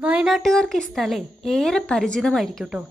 വയനാട്ടുകാർക്ക് ഈ സ്ഥലേ ഏറെ പരിചിതമായിരിക്കും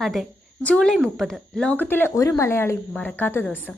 അതെ ജൂലൈ മുപ്പത് ലോകത്തിലെ ഒരു മലയാളിയും മറക്കാത്ത ദിവസം.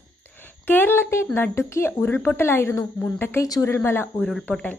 കേരളത്തെ നടുക്കിയ ഉരുൾപൊട്ടലായിരുന്നു മുണ്ടക്കൈ ചൂരൽമല ഉരുൾപൊട്ടൽ.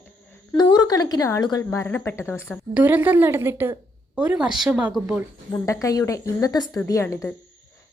നൂറുകണക്കിന് ആളുകൾ മരണപ്പെട്ട ദിവസം. ദുരന്തം നടന്നിട്ട് ഒരു വർഷമാകുമ്പോൾ മുണ്ടക്കൈയുടെ ഇന്നത്തെ സ്ഥിതിയാണിത്.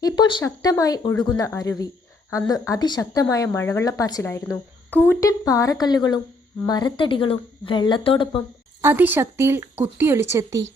ഇപ്പോൾ ശക്തമായി ഒഴുകുന്ന അരുവി അന്ന് അതിശക്തമായ മഴവെള്ളപ്പാച്ചിലായിരുന്നു. കൂറ്റൻ പാറക്കല്ലുകളും മരത്തടികളും വെള്ളത്തോടൊപ്പം അതിശക്തിയിൽ കുത്തിയൊലിച്ചെത്തി.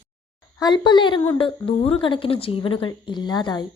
അല്പനേരം കൊണ്ട് നൂറുകണക്കിന് ജീവനുകൾ ഇല്ലാതായി.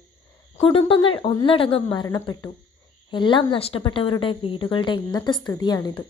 കുടുംബങ്ങൾ ഒന്നടങ്കം മരണപ്പെട്ടു. എല്ലാം നഷ്ടപ്പെട്ടവരുടെ വീടുകളുടെ ഇന്നത്തെ സ്ഥിതിയാണിത്.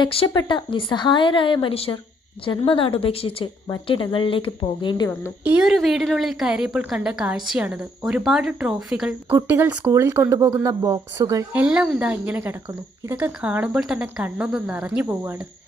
രക്ഷപ്പെട്ട നിസ്സഹായരായ മനുഷ്യർ ജന്മനാടുപേക്ഷിച്ച് മറ്റിടങ്ങളിലേക്ക് പോകേണ്ടി വന്നു. ഈ ഒരു വീടിനുള്ളിൽ കയറിയപ്പോൾ കണ്ട കാഴ്ചയാണിത്. ഒരുപാട് ട്രോഫികൾ കുട്ടികൾ സ്കൂളിൽ കൊണ്ടുപോകുന്ന ബോക്സുകൾ എല്ലാം ഇതാ ഇങ്ങനെ കിടക്കുന്നു. ഇതൊക്കെ കാണുമ്പോൾ തന്നെ കണ്ണൊന്ന് നിറഞ്ഞു പോവുകയാണ്.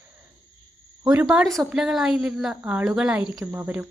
ഒരുപാട് സ്വപ്നങ്ങളായി നിന്ന ആളുകളായിരിക്കും അവരും.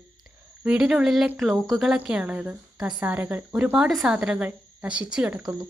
വീടിനുള്ളിലെ ക്ലോക്കുകളൊക്കെയാണ് ഇത് കസാരകൾ ഒരുപാട് സാധനങ്ങൾ നശിച്ചു കിടക്കുന്നു.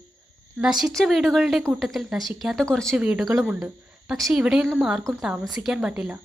നശിച്ച വീടുകളുടെ കൂട്ടത്തിൽ നശിക്കാത്ത കുറച്ച് വീടുകളുമുണ്ട്. പക്ഷേ ഇവിടെയൊന്നും ആർക്കും താമസിക്കാൻ പറ്റില്ല.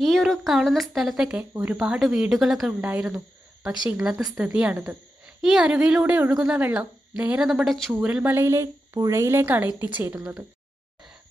ഈ ഒരു കാണുന്ന സ്ഥലത്തൊക്കെ ഒരുപാട് വീടുകളൊക്കെ ഉണ്ടായിരുന്നു. പക്ഷേ ഇന്നത്തെ സ്ഥിതിയാണിത്. ഈ അരുവിയിലൂടെ ഒഴുകുന്ന വെള്ളം നേരെ നമ്മുടെ ചൂരൽമലയിലെ പുഴയിലേക്കാണ് എത്തിച്ചേരുന്നത്.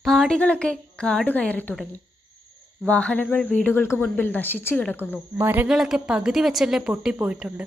പാടികളൊക്കെ കാട് കയറി തുടങ്ങി വാഹനങ്ങൾ വീടുകൾക്ക് മുൻപിൽ നശിച്ചു കിടക്കുന്നു. മരങ്ങളൊക്കെ പകുതി വെച്ചല്ലേ പൊട്ടിപ്പോയിട്ടുണ്ട്.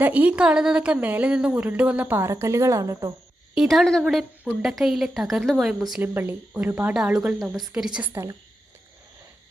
ദാ ഈ കാണുന്നതൊക്കെ മേലെ നിന്ന് ഉരുണ്ടുവന്ന പാറക്കല്ലുകളാണ് കേട്ടോ ഇതാണ് നമ്മുടെ മുണ്ടക്കൈയിലെ തകർന്നുപോയ മുസ്ലിം പള്ളി. ഒരുപാട് ആളുകൾ നമസ്കരിച്ച സ്ഥലം.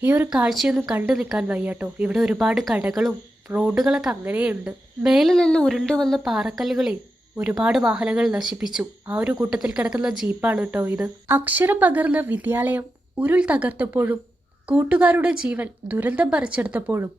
ഈ ഒരു കാഴ്ചയൊന്നും കണ്ടു നിൽക്കാൻ വയ്യാട്ടോ ഇവിടെ ഒരുപാട് കടകളും റോഡുകളൊക്കെ അങ്ങനെയുണ്ട്. മേലെ നിന്ന് ഉരുണ്ടു വന്ന പാറക്കല്ലുകളെ ഒരുപാട് വാഹനങ്ങൾ നശിപ്പിച്ചു. ആ ഒരു കൂട്ടത്തിൽ കിടക്കുന്ന ജീപ്പാണ് കേട്ടോ ഇത്. അക്ഷരം പകർന്ന വിദ്യാലയം ഉരുൾ തകർത്തപ്പോഴും കൂട്ടുകാരുടെ ജീവൻ ദുരന്തം പറിച്ചെടുത്തപ്പോഴും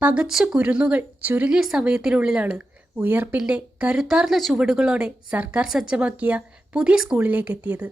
പകച്ച കുരുന്നുകൾ ചുരുങ്ങിയ സമയത്തിനുള്ളിലാണ് ഉയർപ്പിന്റെ കരുത്താർന്ന ചുവടുകളോടെ സർക്കാർ സജ്ജമാക്കിയ പുതിയ സ്കൂളിലേക്ക് എത്തിയത്.